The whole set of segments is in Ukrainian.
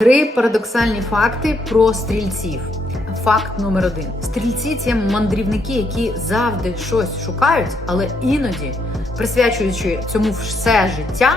Три парадоксальні факти про стрільців. Факт номер один: стрільці це мандрівники, які завжди щось шукають, але іноді, присвячуючи цьому все життя,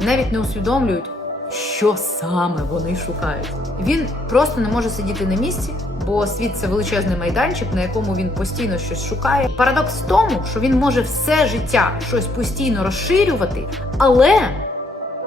навіть не усвідомлюють, що саме вони шукають. Він просто не може сидіти на місці, бо світ це величезний майданчик, на якому він постійно щось шукає. Парадокс в тому, що він може все життя щось постійно розширювати, але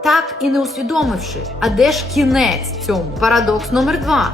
так і не усвідомивши, а де ж кінець цьому? Парадокс номер два.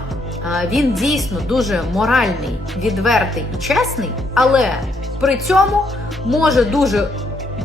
Він дійсно дуже моральний, відвертий і чесний, але при цьому може дуже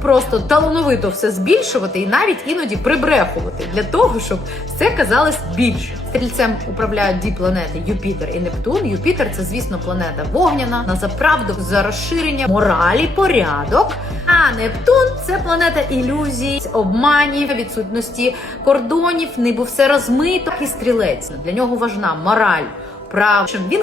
просто талановито все збільшувати і навіть іноді прибрехувати для того, щоб все казалось більше. Стрільцем управляють дві планети Юпітер і Нептун. Юпітер це, звісно, планета вогняна, на заправдок за розширення моралі, порядок. А Нептун це планета ілюзій, обманів, відсутності кордонів, ніби все розмито. І стрілець для нього важна мораль, прав. Він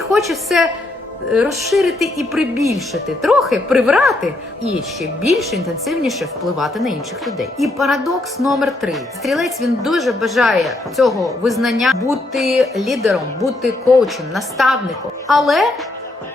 хоче все розширити і прибільшити, трохи приврати і ще більше інтенсивніше впливати на інших людей. І парадокс номер три: стрілець він дуже бажає цього визнання бути лідером, бути коучем, наставником, але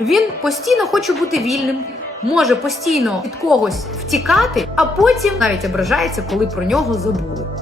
він постійно хоче бути вільним. Може постійно від когось втікати, а потім навіть ображається, коли про нього забули.